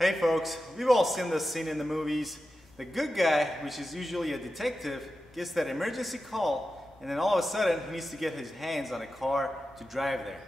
Hey folks, we've all seen this scene in the movies. The good guy, which is usually a detective, gets that emergency call and then all of a sudden he needs to get his hands on a car to drive there.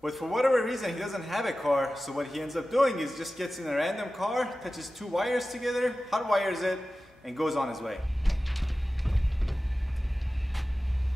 But for whatever reason he doesn't have a car, so what he ends up doing is just gets in a random car, touches two wires together, hot wires it, and goes on his way.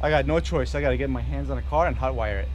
I got no choice, I gotta get my hands on a car and hot wire it.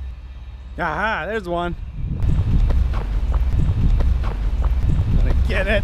Aha, there's one. Get it.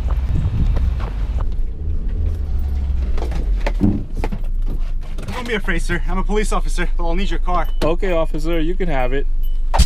Don't be afraid, sir. I'm a police officer, but I'll need your car. Okay, officer, you can have it.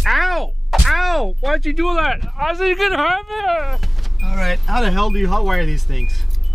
Ow! Ow! Why'd you do that? I said you can have it! All right, how the hell do you hotwire these things?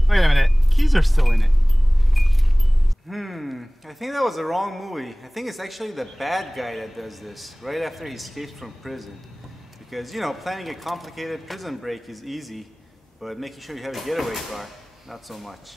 Wait a minute, keys are still in it. Hmm, I think that was the wrong movie. I think it's actually the bad guy that does this, right after he escapes from prison. Because, you know, planning a complicated prison break is easy, but making sure you have a getaway car, not so much.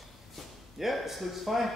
Yeah, this looks fine.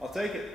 I'll take it.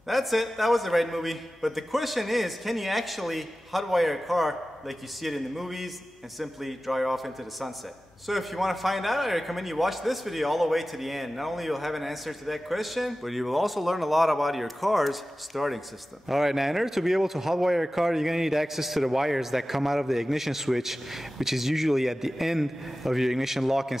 That's it, that was the right movie. But the question is, can you actually hotwire a car like you see it in the movies and simply drive off into the sunset? So if you want to find out, I recommend you watch this video all the way to the end. Not only you'll have an answer to that question, but you will also learn a lot about your car's starting system. Alright, now in order to be able to hotwire a car, you're going to need access to the wires that come out of the ignition switch, which is usually at the end of your ignition lock and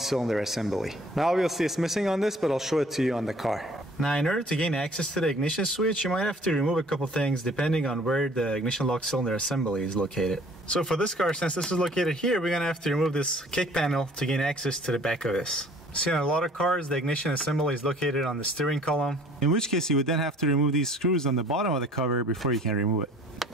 cylinder assembly. Now obviously it's missing on this, but I'll show it to you on the car. Now in order to gain access to the ignition switch, you might have to remove a couple things depending on where the ignition lock cylinder assembly is located. So for this car, since this is located here, we're gonna have to remove this kick panel to gain access to the back of this. See on a lot of cars, the ignition assembly is located on the steering column, in which case you would then have to remove these screws on the bottom of the cover before you can remove it.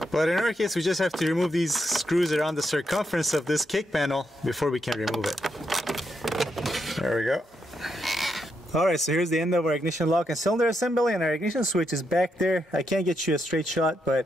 But in our case, we just have to remove these screws around the circumference of this kick panel before we can remove it. There we go. Alright, so here's the end of our ignition lock and cylinder assembly and our ignition switch is back there. I can't get you a straight shot, but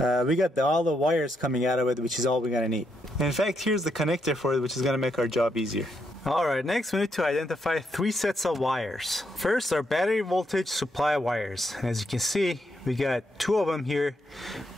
uh, we got the, all the wires coming out of it, which is all we're gonna need. In fact, here's the connector for it, which is gonna make our job easier. Alright, next we need to identify three sets of wires. First, our battery voltage supply wires. And as you can see, we got two of them here,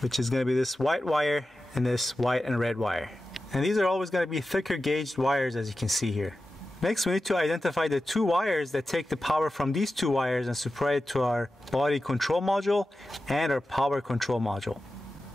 which is gonna be this white wire and this white and red wire. And these are always gonna be thicker gauged wires as you can see here. Next, we need to identify the two wires that take the power from these two wires and supply it to our body control module and our power control module.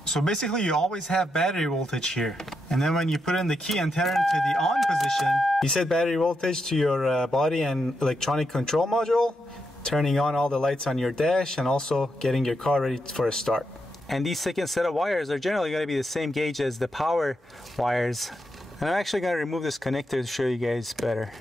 So basically you always have battery voltage here. And then when you put in the key and turn to the on position, you set battery voltage to your uh, body and electronic control module, turning on all the lights on your dash and also getting your car ready for a start. And these second set of wires are generally going to be the same gauge as the power wires and I'm actually going to remove this connector to show you guys better.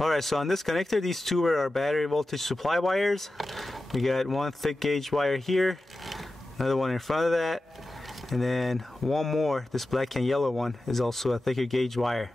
Alright, so on this connector, these two are our battery voltage supply wires. We got one thick gauge wire here, another one in front of that, and then one more, this black and yellow one, is also a thicker gauge wire.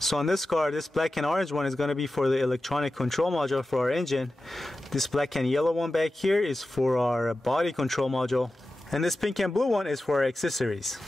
So on this car, this black and orange one is going to be for the electronic control module for our engine. This black and yellow one back here is for our body control module. And this pink and blue one is for our accessories.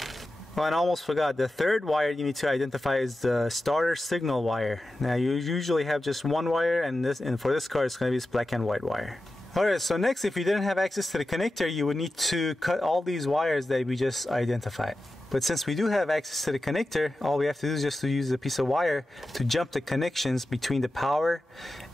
Oh, and I almost forgot, the third wire you need to identify is the starter signal wire. Now you usually have just one wire and this and for this car it's going to be this black and white wire. Alright, so next if you didn't have access to the connector you would need to cut all these wires that we just identified. But since we do have access to the connector, all we have to do is just to use a piece of wire to jump the connections between the power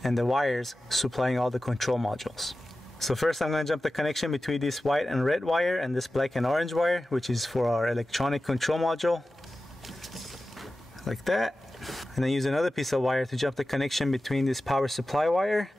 and the wires supplying all the control modules. So first I'm going to jump the connection between this white and red wire and this black and orange wire, which is for our electronic control module. Like that. And then use another piece of wire to jump the connection between this power supply wire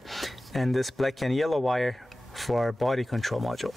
and this black and yellow wire for our body control module.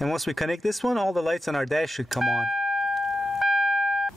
And once we connect this one, all the lights on our dash should come on.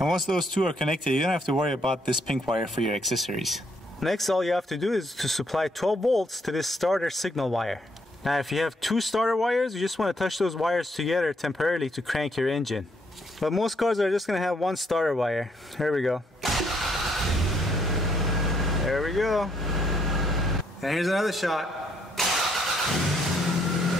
And once those two are connected, you don't have to worry about this pink wire for your accessories. Next, all you have to do is to supply 12 volts to this starter signal wire. Now if you have two starter wires, you just want to touch those wires together temporarily to crank your engine. But most cars are just going to have one starter wire. Here we go. There we go. And here's another shot.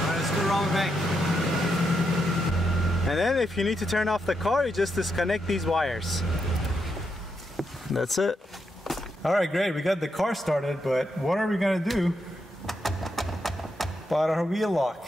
Alright, let's go around the bank. And then if you need to turn off the car, you just disconnect these wires. That's it. Alright, great. We got the car started, but what are we going to do but our wheel lock.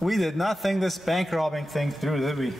We did not think this bank robbing thing through, did we?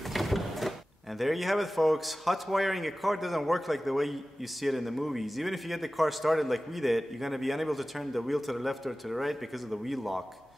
And there you have it folks. Hot wiring a car doesn't work like the way you see it in the movies. Even if you get the car started like we did, you're gonna be unable to turn the wheel to the left or to the right because of the wheel lock.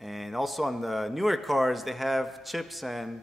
And also on the newer cars, they have chips and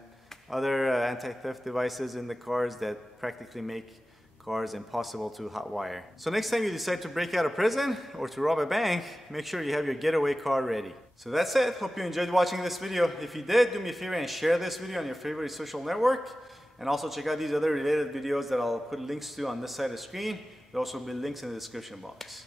other uh, anti-theft devices in the cars that practically make cars impossible to hotwire. So next time you decide to break out of prison or to rob a bank, make sure you have your getaway car ready. So that's it. Hope you enjoyed watching this video. If you did, do me a favor and share this video on your favorite social network. And also check out these other related videos that I'll put links to on this side of the screen. There'll also be links in the description box.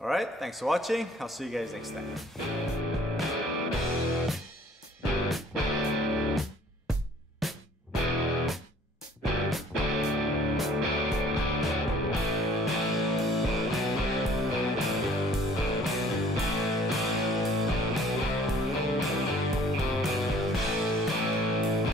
Alright, thanks for watching. I'll see you guys next time.